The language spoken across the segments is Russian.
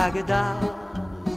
Когда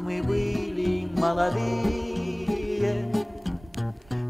мы были молодые,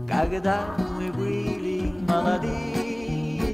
когда мы были молодые.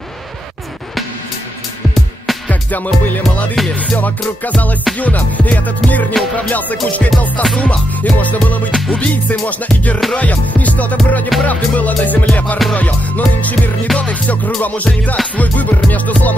Когда мы были молодые, все вокруг казалось юным И этот мир не управлялся кучкой толстосумов. И можно было быть убийцей, можно и героем. И что-то вроде правды было на земле порою. Но нынче мир не тот, и все кругом уже не так. Свой выбор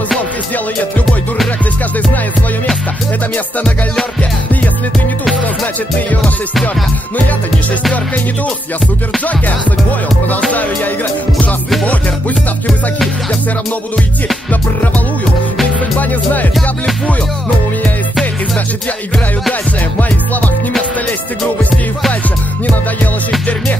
между злом и злом ты сделает любой дурак Здесь каждый знает свое место, это место на галерке. И если ты не туз, то значит ты его шестерка. Но я-то не шестерка и не туз, я супер джокер. Судьбою продолжаю я играть. Ужасный покер. Пусть ставки высоки, я все равно буду идти на провалую Ведь судьба не знает, я блефую. Но у меня есть цель, и значит я играю дальше. В моих словах не место лезть и грубости и фальши. Не надоело жить в дерьме,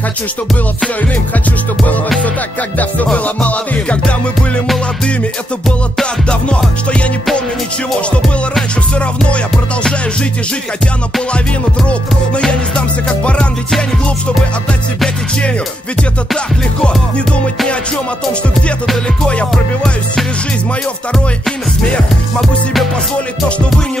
хочу, чтобы было все иным. Хочу, чтобы было бы все так, когда все было молодым. Когда мы были молодыми, это было так давно Что я не помню ничего, что было раньше Все равно я продолжаю жить и жить, хотя наполовину труп Но я не сдамся как баран, ведь я не глуп, чтобы отдать себя течению. Ведь это так легко, не думать ни о чем, о том, что где-то далеко. Я пробиваюсь через жизнь, мое второе имя смерть. Могу себе позволить то, что вы не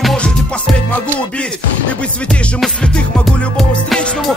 можете посметь Могу убить и быть святейшим из святых Могу любому встречному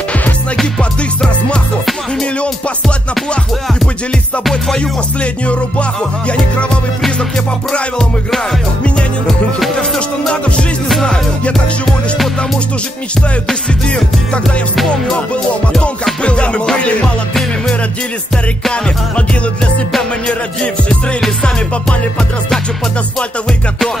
с ноги под их с размаху И миллион послать на плаху И поделить с тобой твою последнюю рубаху. Я не кровавый призрак, я по правилам играю. Меня не я все, что надо в жизни знаю. Я так живу лишь потому, что жить мечтаю до седин. Тогда я вспомню о былом, о том, как был Когда мы были молодым молодыми, мы родились стариками. Могилы для себя мы не родившись Рыли сами, попали под раздачу, под асфальтовый каток.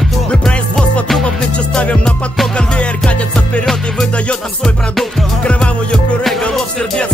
Мы производство трубов нынче ставим на поток. Конвейер катится вперед и выдает нам свой продукт. Кровавую пюре, голов, сердец,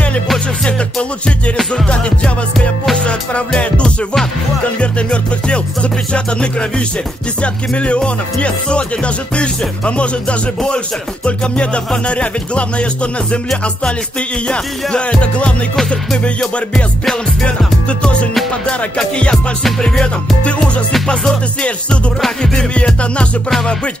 хотели больше всех, так получите результаты. Дьявольская почта отправляет души в ад. Конверты мертвых тел запечатаны кровище Десятки миллионов, нет сотни, даже тысячи А может даже больше. Только мне до фонаря, ведь главное, что на земле остались ты и я. Да, это главный козырь, мы в ее борьбе с белым светом. Ты тоже не подарок, как и я, с большим приветом. Ты ужас и позор, ты сеешь всюду прах и дым. И это наше право быть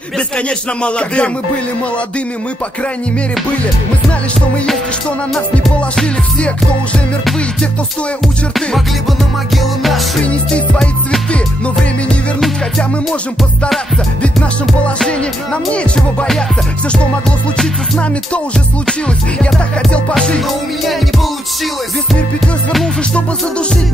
бесконечно Когда молодым мы были молодыми, мы по крайней мере были. Мы знали, что мы есть и что на нас не положили Все, кто уже мертвы и те, кто стоя у черты. Могли бы на могилу наши нести свои цветы Но время не вернуть, хотя мы можем постараться. Ведь в нашем положении нам нечего бояться. Все, что могло случиться с нами, то уже случилось. Я так хотел пожить, но у меня не получилось. Весь мир петлей свернулся, чтобы задушить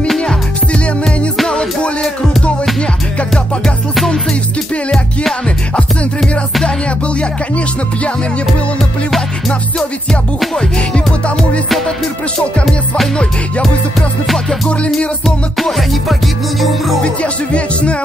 мироздания был я, конечно, пьяный Мне было наплевать на все, ведь я бухой. И потому весь этот мир пришел ко мне с войной. Я вызов красный флаг, я в горле мира словно кость Я не погибну, не умру, ведь я же вечная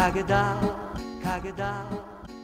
가게다 가게다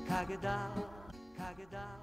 가게다 가게다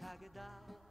가게다.